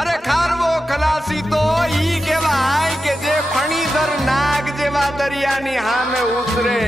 અરે ખારવો ખલાસી તો ઈ કેવાય કે જે ફણીધર નાગ જેવા દરિયાની હામે ઉતરે.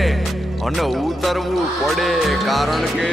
અને ઉતરવું પડે કારણ કે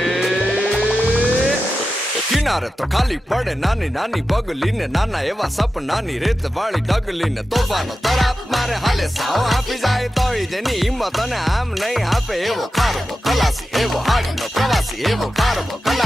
કિનારે તો ખાલી પડે નાની નાની બગલી ને નાના એવા સપનાની રેત વાળી ડગલી ને તોફાનો તરાપ મારે હાલે, સાવ આપી જાય તોય જેની હિંમત અને આમ નહીં આપે એવો ખારવો ખલાસી, એવો હાડનો પ્રવાસી, એવો ખારવો ખલાસી.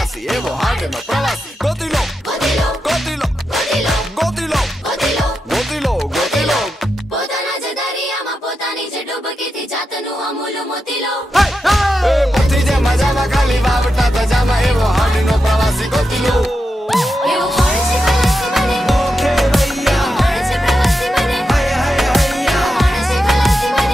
ఉబకితి జాతను అమూలు మోతిలో.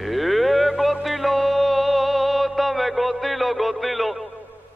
Ε, κοντήλο, τα με κοντήλο, κοντήλο.